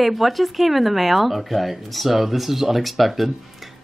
Babe, what just came in the mail? Okay, so this is unexpected,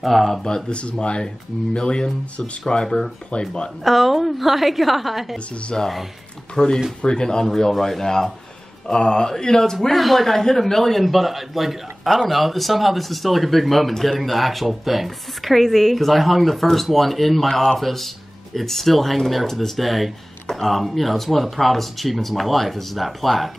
uh, but this is my million subscriber play button. Oh my god. This is uh, pretty freaking unreal right now. Uh, you know, it's weird, like I hit a million, but I, like, I don't know, somehow this is still like a big moment, getting the actual thing. This is crazy. Because I hung the first one in my office, it's still hanging there to this day. Um, you know, it's one of the proudest achievements of my life is that plaque.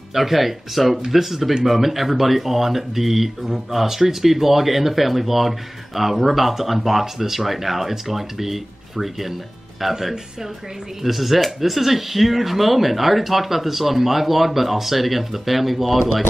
Okay, so this is the big moment. Everybody on the uh, Street Speed vlog and the family vlog, uh, we're about to unbox this right now. It's going to be freaking epic. This is so crazy. This is it. This is a huge moment. I already talked about this on my vlog, but I'll say it again for the family vlog. Like,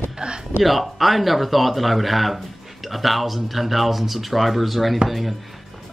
you know, I never thought that I would have a thousand, ten thousand subscribers or anything, and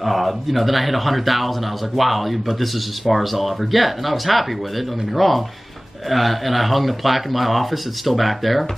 uh, you know, then I hit a hundred thousand. I was like, wow, but this is as far as I'll ever get, and I was happy with it. Don't get me wrong. Uh, and I hung the plaque in my office. It's still back there.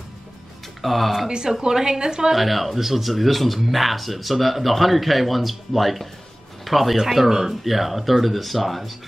Uh, It'd be so cool to hang this one. I know this one's this one's massive. So the the 100k one's like probably a Tiny. third, yeah, a third of this size.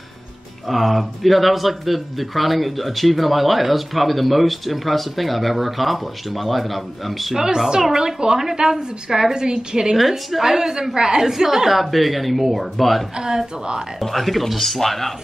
Uh, you know, that was like the, the crowning achievement of my life. That was probably the most impressive thing I've ever accomplished in my life, and I'm, I'm super That was proud still really cool. 100,000 subscribers. Are you kidding me? Not- I was impressed. It's not that big anymore, but uh, that's a lot. I think it'll just slide out.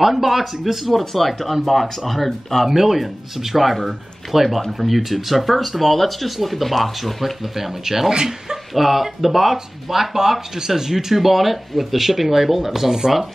Unboxing, this is what it's like to unbox a 100 uh, million subscriber play button from YouTube. So first of all, let's just look at the box real quick for the family channel. uh, the box, black box, just says YouTube on it with the shipping label that was on the front.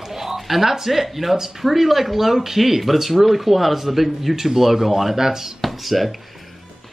And that's it. You know, it's pretty like low key, but it's really cool how there's the big YouTube logo on it. That's sick.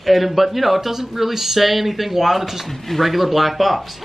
And but you know, it doesn't really say anything wild. It's just regular black box.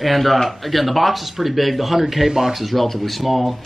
And uh, again, the box is pretty big. The 100K box is relatively small.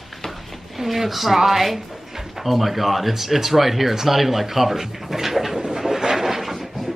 I'm gonna cry. Oh my god, it's it's right here. It's not even like covered.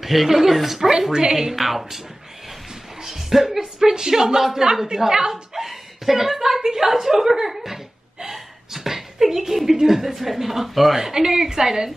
Pig is sprinting. freaking out. Your sprint She she almost knocked over the the couch. couch. She almost knocked the couch over. It's a pig. Think you can't be doing this right now. All right. I know you're excited.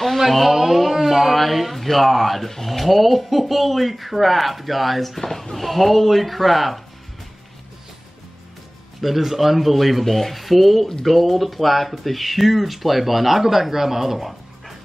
Oh my Oh god. Oh my god. Holy crap, guys. Holy crap. That is unbelievable. Full gold plaque with the huge play button. I'll go back and grab my other one.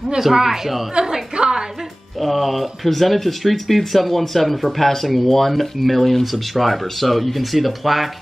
I'm gonna so cry. Oh my god. uh, presented to Street Speed 717 for passing 1 million subscribers. So you can see the plaque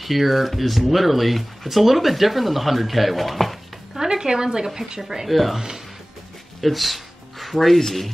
here is literally, it's a little bit different than the 100K one. The 100k one's like a picture frame. Yeah. It's crazy.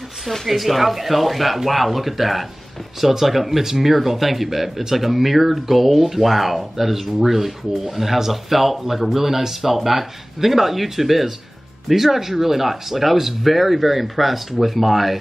That's so It's crazy. I'll got get felt that, wow, look at that. So it's like a, it's mirrored gold. Thank you, babe. It's like a mirrored gold. Wow, that is really cool. And it has a felt, like a really nice felt back. The thing about YouTube is, these are actually really nice. Like I was very, very impressed with my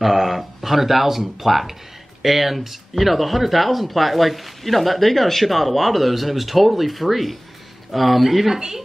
uh, 100,000 plaque. And, you know, the 100,000 plaque, like, you know, that, they got to ship out a lot of those and it was totally free. Um, even, Heavy?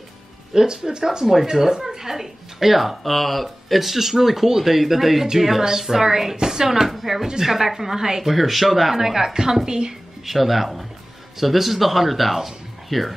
it's, it's got some weight to This it. one's heavy. Yeah, uh, it's just really cool that they, that My they do this. Sorry, everybody. so not prepared. We just got back from a hike. Well, here, show that one. and one. I got comfy. Show that one. So this is the 100,000. Here.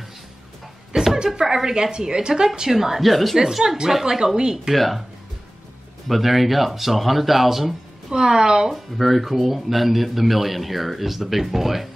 This one took forever to get to you. It took like two months. Yeah, this one This was one quick. took like a week. Yeah. But there you go. So 100,000. Wow. Very cool. And then the, the million here is the big boy.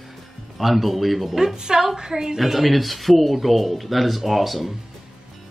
Unbelievable. It's so crazy. That's, I mean, it's full gold. That is awesome.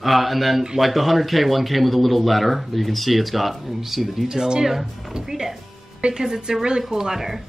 Uh, and then, like the 100K one came with a little letter, but you can see it's got, you can see the detail on too. there. Read it. Because it's a really cool letter.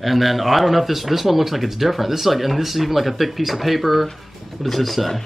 And then I don't know if this this one looks like it's different. This is like, and this is even like a thick piece of paper. What does this say?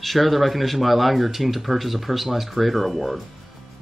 Share the recognition by allowing your team to purchase a personalized creator award.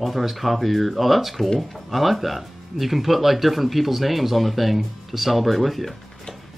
Authorized copy your. Oh, that's cool. I like that. You can put like different people's names on the thing to celebrate with you.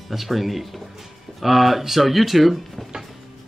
That's pretty neat. Uh, so YouTube,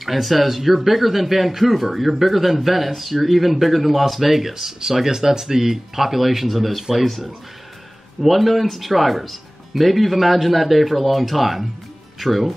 and it says you're bigger than Vancouver. You're bigger than Venice. You're even bigger than Las Vegas. So I guess that's the populations of those places. 1 million subscribers. Maybe you've imagined that day for a long time. True.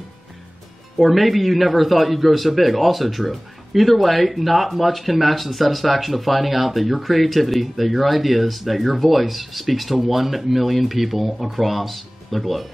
Or maybe you never thought you'd grow so big. Also true. Either way, not much can match the satisfaction of finding out that your creativity, that your ideas, that your voice speaks to 1 million people across the globe.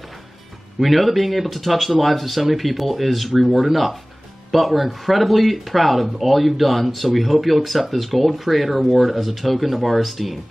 We know that being able to touch the lives of so many people is reward enough. But we're incredibly proud of all you've done, so we hope you'll accept this Gold Creator Award as a token of our esteem.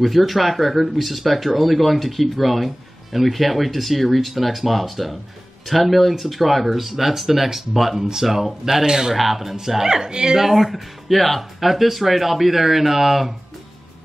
With your track record, we suspect you're only going to keep growing, and we can't wait to see you reach the next milestone. 10 million subscribers, that's the next button, so that ain't ever happening, sadly. Yeah. No, yeah, at this rate, I'll be there in, uh,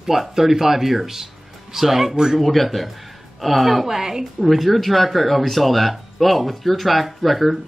what 35 years. So we're, we'll get there. Uh, No way. with your track record, oh, we saw that. Oh, with your track record,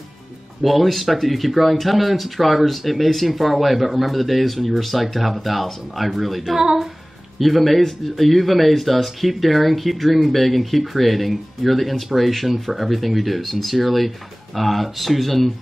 we'll only suspect that you keep growing. 10 million subscribers. It may seem far away, but remember the days when you were psyched to have a thousand. I really do. Oh, You've amazed you've amazed us. Keep daring, keep dreaming big, and keep creating. You're the inspiration for everything we do. Sincerely, uh, Susan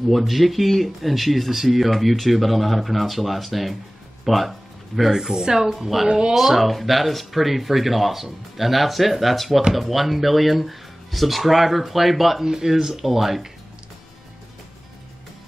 Wojcicki, and she's the CEO of YouTube. I don't know how to pronounce her last name, but very cool. so letter. cool. So that is pretty freaking awesome. And that's it. That's what the one million subscriber play button is like.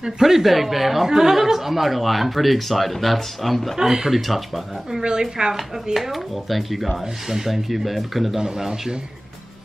Pretty so big, babe. I'm pretty. I'm not gonna lie. I'm pretty excited. That's. I'm. I'm pretty touched by that. I'm really proud of you. Well, thank you guys, and thank you, babe. Couldn't have done it without you.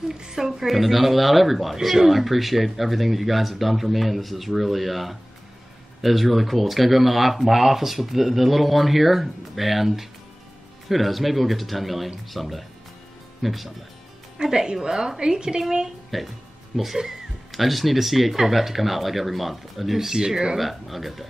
It's so crazy. Couldn't have done it without everybody. So I appreciate everything that you guys have done for me, and this is really, uh, it is really cool. It's gonna go in my my office with the, the little one here, and who knows? Maybe we'll get to 10 million someday. Maybe someday. I bet you will. Are you kidding me? Maybe. We'll see. I just need a C8 Corvette to come out like every month. A new That's C8 true. Corvette. I'll get there.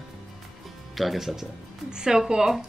So I guess that's it. It's so cool.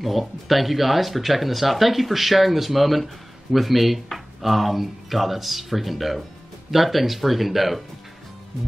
Well, thank you guys for checking this out. Thank you for sharing this moment with me. Um, God, that's freaking dope. That thing's freaking dope.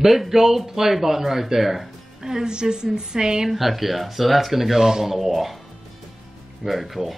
Big gold play button right there. That is just insane. Heck yeah. So that's gonna go up on the wall. Very cool.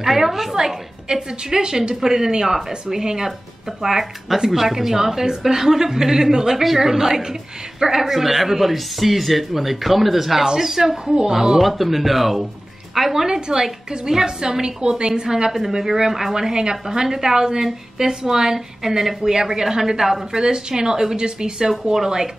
I almost like it's a tradition to put it in the office. We hang up the plaque, I think we plaque in the office, but I want to put it in the mm-hmm. living room, like for So that to see. everybody sees it when they come into this house. It's just so cool. I want them to know. I wanted to like, cause we have so many cool things hung up in the movie room. I want to hang up the hundred thousand, this one, and then if we ever get a hundred thousand for this channel, it would just be so cool to like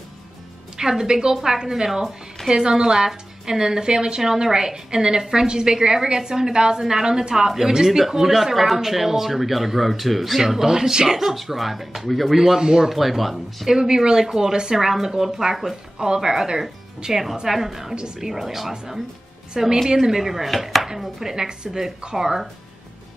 have the big gold plaque in the middle, his on the left, and then the family channel on the right, and then if Frenchie's Bakery ever gets to hundred thousand, that on the top. Yeah, it would just be the- cool we to got surround other the channels here we gotta grow too. So don't stop subscribing. We got, we want more play buttons. It would be really cool to surround the gold plaque with all of our other channels. I don't know, it'd just be, be really awesome. awesome. So maybe in the movie room, and we'll put it next to the car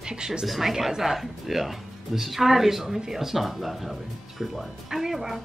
pictures This that Mike has up. Yeah. This is How heavy crazy. is it? Let me feel. It's not that heavy. It's pretty light. Oh yeah, wow.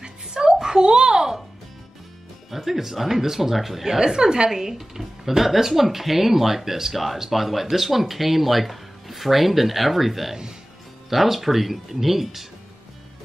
That's so cool. I think it's. I think this one's actually Yeah, heavy. this one's heavy. But that this one came like this, guys. By the way, this one came like framed and everything. That was pretty neat.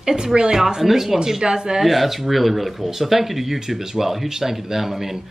It's really awesome that one's YouTube does this. Yeah, it's really really cool. So thank you to YouTube as well. Huge thank you to them. I mean,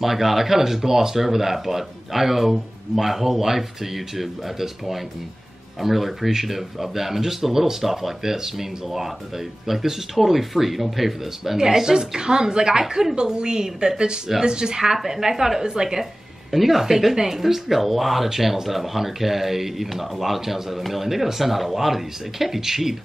my God, I kind of just glossed over that, but I owe my whole life to YouTube at this point, and I'm really appreciative of them. And just the little stuff like this means a lot. That they like this is totally free. You don't pay for this. And Yeah, it just you. comes. Like I couldn't believe that this Yeah. this just happened. I thought it was like a And you gotta think, thing. there's like a lot of channels that have 100k, even a lot of channels that have a million. They gotta send out a lot of these. It can't be cheap.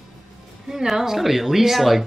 no. It's gotta be at least Yeah. like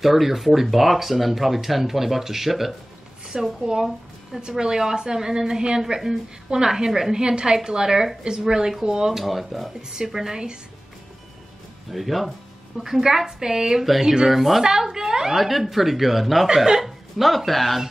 30 or 40 bucks, and then probably 10, 20 bucks to ship it. so cool. That's really awesome. And then the handwritten, well not handwritten, hand typed letter is really cool. I like that. It's super nice. There you go. Well, congrats, babe. Thank you did very much. So good. I did pretty good. Not bad. Not bad.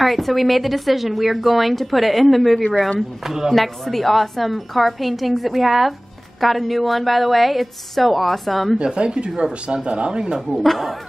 All right, so we made the decision. We are going to put it in the movie room Put it next to the awesome car paintings that we have. Got a new one, by the way. It's so awesome. Yeah, thank you to whoever sent that. I don't even know who it was.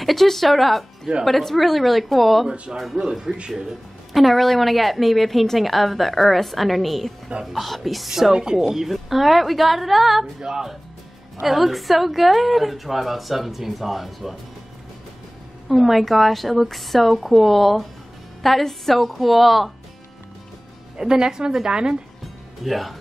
It just showed up, Yeah, but it's really, really cool. which I really appreciate it. And I really want to get maybe a painting of the Urus underneath. That'd be, Oh, it'd be so cool. All right, we got it up. We got it. I It looks to- so good. I had to try about 17 times, but Oh my gosh, it looks so cool. That is so cool. The next one's a diamond? yeah.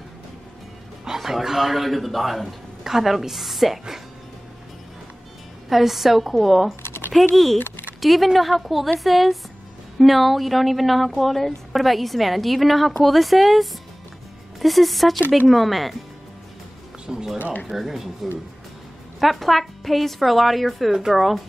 Oh my I, god. I gotta get the diamond. God, that'll be sick. That is so cool. Piggy, do you even know how cool this is? No, you don't even know how cool it is? What about you, Savannah? Do you even know how cool this is? This is such a big moment. Someone's like, I don't care, give me some food. That plaque pays for a lot of your food, girl.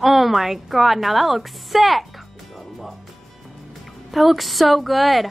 Oh my god, now that looks sick. Got 'em up. That looks so good.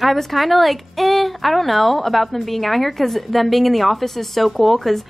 I was kind of like, eh, I don't know about them being out here because them being in the office is so cool because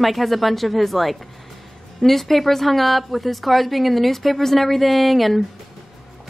Mike has a bunch of his like newspapers hung up with his cars being in the newspapers and everything and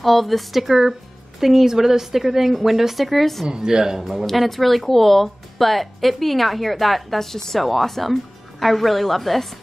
all of the sticker thingies. What are those sticker thing? Window stickers. Mm, yeah, my window. And it's really cool. But it being out here, that that's just so awesome. I really love this.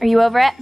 Are you over it?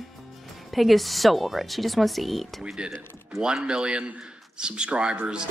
Pig is so over it. She just wants to eat. We did it. One million subscribers.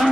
What's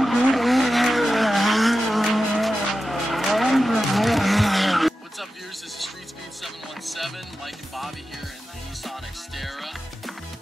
up, viewers? This is Street Speed 717. Mike and Bobby here in the Nissan Xterra.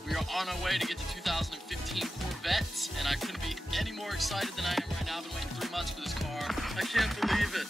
We are on our way to get the 2015 Corvette, and I couldn't be any more excited than I am right now. I've been waiting three months for this car. I can't believe it.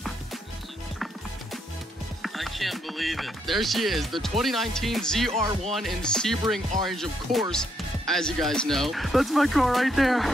I can't believe it. There she is, the 2019 ZR1 in Sebring Orange, of course, as you guys know. That's my car right there.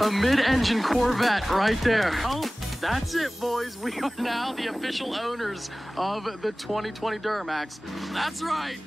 A mid-engine Corvette right there. Oh, that's it, boys. We are now the official owners of the 2020 Duramax. That's right.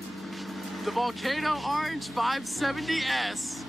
The Volcano Orange 570S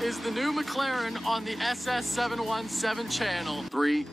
is the new McLaren on the SS717 channel. Three,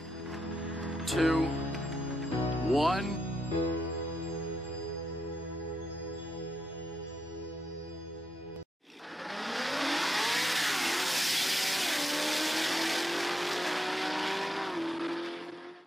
two, one.